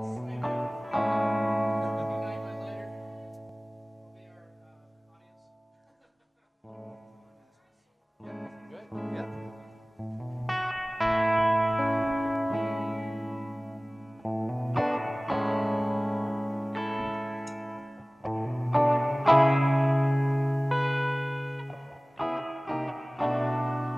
Thanks.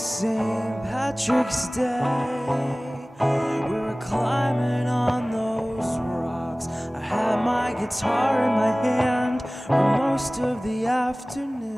St. Patrick's Day. We were climbing on those rocks. I had my guitar in my hand for most of the afternoon.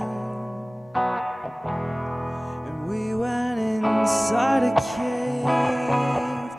And we went inside a cave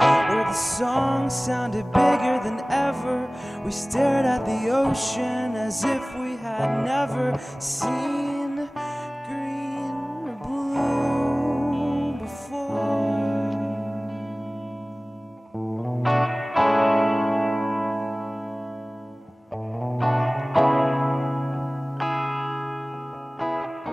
where the song sounded bigger than ever. We stared at the ocean as if we had never seen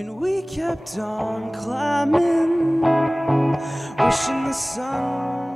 And we kept on climbing, wishing the sun,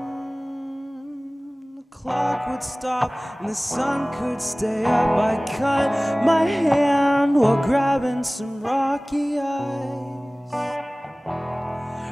the clock would stop and the sun could stay up. I cut my hand while grabbing some rocky ice,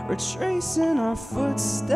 retracing our footsteps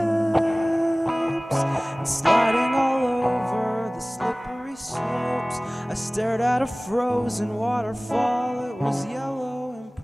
and sliding all over the slippery slopes. I stared at a frozen waterfall. It was yellow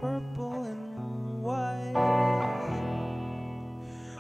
purple and white.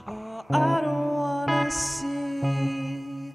Oh, I don't wanna see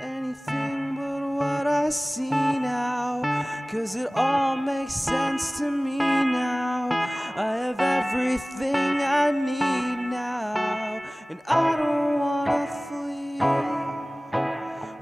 anything but what I see now. Cause it all makes sense to me now. I have everything I need now. And I don't wanna flee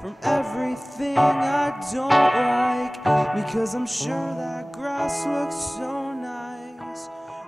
from everything I don't like because I'm sure that grass looks so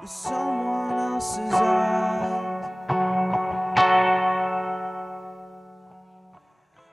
someone else's eyes.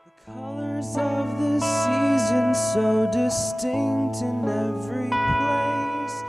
The colors of the season so distinct in every place.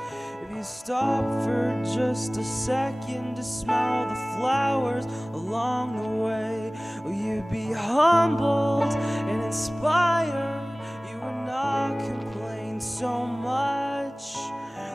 If you stop for just a second to smell the flowers along the way, well, you'd be humbled and inspired. You would not complain so much.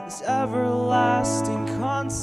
This everlasting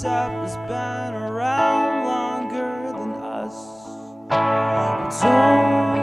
concept has been around longer than us. Don't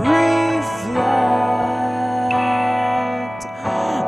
reflect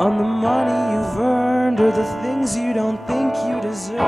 on the money you've earned or the things you don't think you deserve.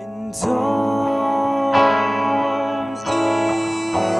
And don't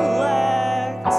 elect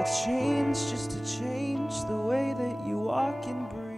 a change just to change the way that you walk and breathe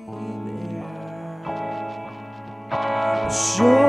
air.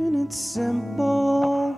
Keeping it simple,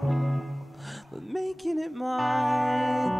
but making it mine.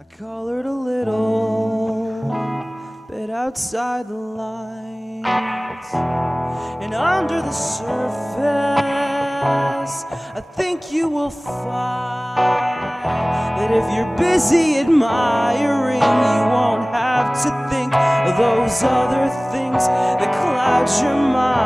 I colored a little bit outside the lines. And under the surface, I think you will find that if you're busy admiring, you won't have to think of those other things that cloud your mind.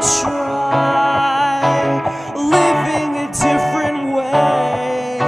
Try living a different way.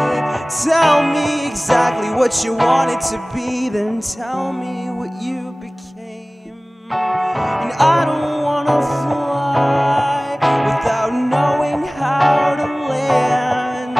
Tell me exactly what you wanted to be, then tell me what you became. And I don't wanna fly without knowing how to land.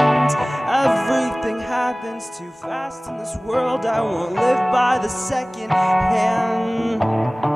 Everything happens too fast in this world. I won't live by the second hand.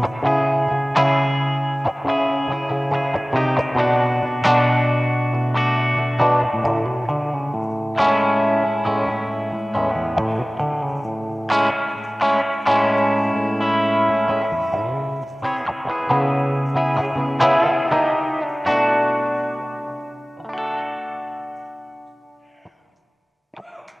you.